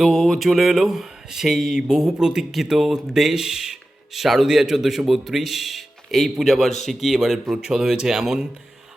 তো চলে এলো সেই বহু প্রতীক্ষিত দেশ, শারদীয়া চোদ্দোশো বত্রিশ। এই পূজাবার্ষিকী এবারে প্রচ্ছদ হয়েছে এমন।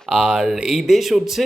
আর এই দেশ হচ্ছে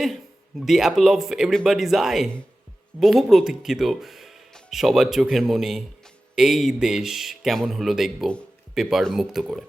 the apple of everybody's eye বহু প্রতীক্ষিত সবার চোখের মনি এই দেশ কেমন হলো দেখব পেপার মুক্ত করে।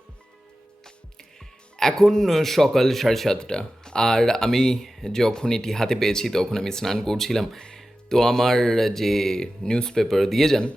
এখন সকাল সাড়ে সাতটা। আর আমি যখন এটি হাতে পেয়েছি তখন আমি স্নান করছিলাম। তো আমার যে নিউজ পেপার দিয়ে যান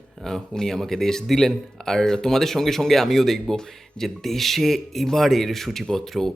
উনি আমাকে দেশ দিলেন। আর তোমাদের সঙ্গে সঙ্গে আমিও দেখব যে দেশে এবারের সূচিপত্র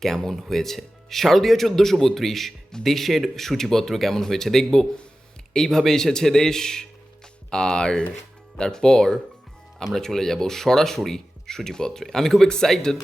কেমন হয়েছে। শারদীয় চোদ্দোশো বত্রিশ, দেশের সূচিপত্র কেমন হয়েছে দেখব। এইভাবে এসেছে দেশ। আর তারপর আমরা চলে যাব সরাসরি সূচিপত্রে। আমি খুব এক্সাইটেড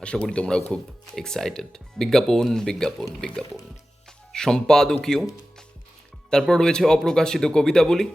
আশা করি তোমরাও খুব এক্সাইটেড বিজ্ঞাপন বিজ্ঞাপন বিজ্ঞাপন। সম্পাদকীয় তারপর রয়েছে অপ্রকাশিত কবিতা বলি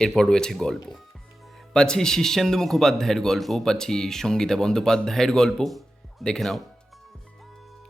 এরপর রয়েছে গল্প। পাচ্ছি শীর্ষেন্দু মুখোপাধ্যায়ের গল্প, পাচ্ছি সঙ্গীতা বন্দ্যোপাধ্যায়ের গল্প। দেখে নাও,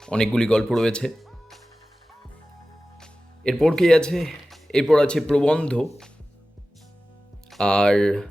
অনেকগুলি গল্প রয়েছে। এরপর কি আছে? এরপর আছে প্রবন্ধ। আর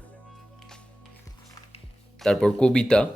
তারপর কবিতা।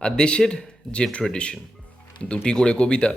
আর দেশের যে ট্রেডিশন দুটি করে কবিতা,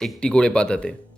একটি করে পাতাতে।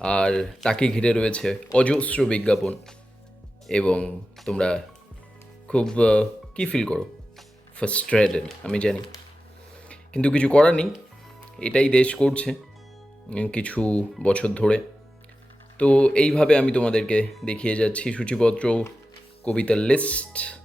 আর তাকে ঘিরে রয়েছে অজস্র বিজ্ঞাপন এবং তোমরা খুব কি ফিল করো? ফার্স্ট্রেটেড আমি জানি। কিন্তু কিছু করার নেই। এটাই দেশ করছে কিছু বছর ধরে। তো এইভাবে আমি তোমাদেরকে দেখিয়ে যাচ্ছি সূচিপত্র কবিতার লিস্ট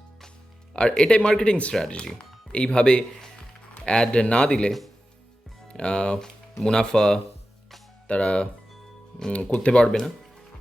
আর এটাই মার্কেটিং স্ট্র্যাটেজি এইভাবে অ্যাড না দিলে মুনাফা, তারা করতে পারবে না।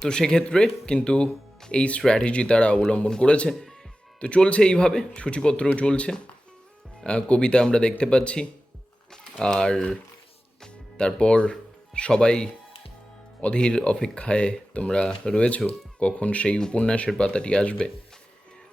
তো সেক্ষেত্রে কিন্তু এই স্ট্র্যাটেজি তারা অবলম্বন করেছে। তো চলছে এইভাবে, সূচিপত্রও চলছে। কবিতা আমরা দেখতে পাচ্ছি। আর তারপর সবাই অধীর অপেক্ষায় তোমরা রয়েছো, কখন সেই উপন্যাসের পাতাটি আসবে।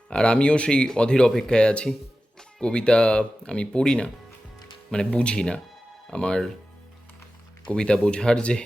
আর আমিও সেই অধীর অপেক্ষায় আছি। কবিতা আমি পড়ি না মানে বুঝি না। আমার কবিতা বোঝার যে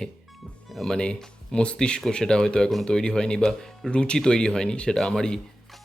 মানে মস্তিষ্ক সেটা হয়তো এখনও তৈরি হয়নি বা রুচি তৈরি হয়নি, সেটা আমারই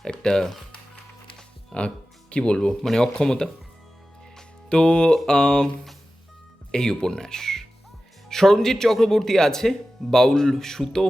একটা কি বলব মানে অক্ষমতা। তো এই উপন্যাস। সরঞ্জিৎ চক্রবর্তী আছে, বাউল সুতো,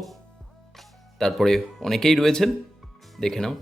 তারপরে অনেকেই রয়েছেন, দেখে নাও।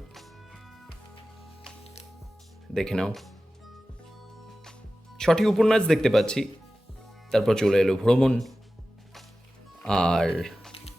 দেখে নাও। ছটি উপন্যাস দেখতে পাচ্ছি, তারপর চলে এলো ভ্রমণ। আর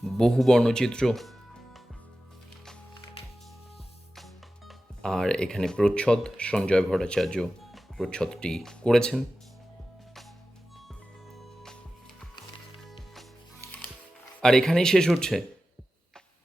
বহু বর্ণচিত্র। আর এখানে প্রচ্ছদ, সঞ্জয় ভট্টাচার্য প্রচ্ছদটি করেছেন। আর এখানেই শেষ হচ্ছে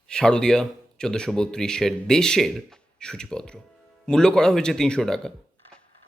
শারদীয়া চোদ্দোশো বত্রিশের দেশের সূচিপত্র। মূল্য করা হয়েছে তিনশো টাকা।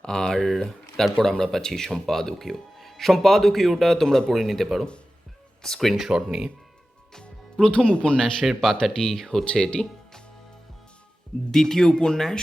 আর তারপর আমরা পাচ্ছি সম্পাদকীয়। সম্পাদকীয়টা তোমরা পড়ে নিতে পারো। স্ক্রিনশট নিয়ে। প্রথম উপন্যাসের পাতাটি হচ্ছে এটি। দ্বিতীয় উপন্যাস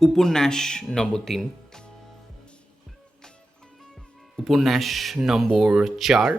উপন্যাস নম্বর তিন। উপন্যাস নম্বর চার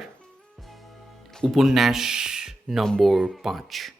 উপন্যাস নম্বর পাঁচ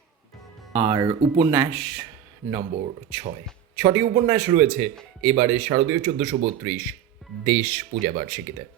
আর উপন্যাস নম্বর ছয়। ছটি উপন্যাস রয়েছে। এবারে শারদীয় চোদ্দোশো বত্রিশ দেশ পূজাবার্ষিকীতে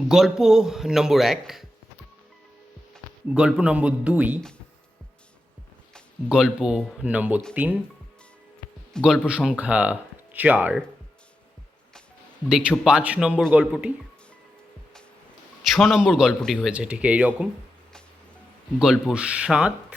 গল্প নম্বর এক। গল্প নম্বর দুই। গল্প নম্বর তিন। গল্প সংখ্যা চার। দেখছ পাঁচ নম্বর গল্পটি? ছ নম্বর গল্পটি হয়েছে ঠিক এই রকম গল্প সাত।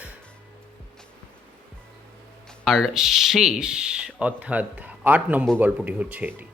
আর শেষ অর্থাৎ আট নম্বর গল্পটি হচ্ছে এটি।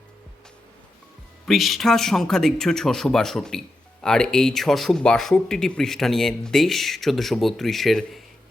পৃষ্ঠা সংখ্যা দেখছ ছশো বাষট্টি। আর এই ছশো বাষট্টিটি পৃষ্ঠা নিয়ে দেশ চোদ্দোশো বত্রিশের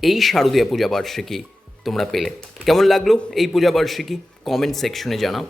এই শারদীয়া পূজা বার্ষিকী তোমরা পেলে। কেমন লাগল এই পূজা বার্ষিকী? কমেন্ট সেকশনে জানাও।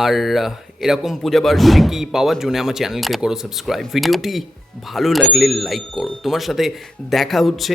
আর এরকম পূজা বার্ষিকী পাওয়ার জন্য আমার চ্যানেলকে করো সাবস্ক্রাইব ভিডিওটি ভালো লাগলে লাইক করো। তোমার সাথে দেখা হচ্ছে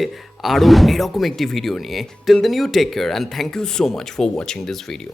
আরও এরকম একটি ভিডিও নিয়ে। Till then you take care and thank you so much for watching this video